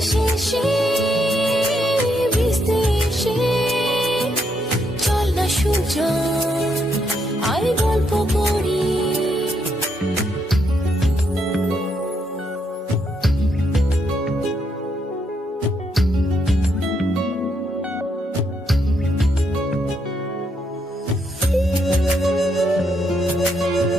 শেষে বুঝতে এসে চল না সূর্য।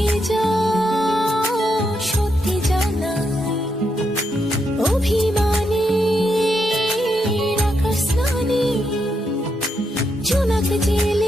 স্বপ্ন সত্যি জানা অভিমানে আকাশ স্নানে জোনাক জেলে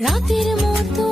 রাতের মতো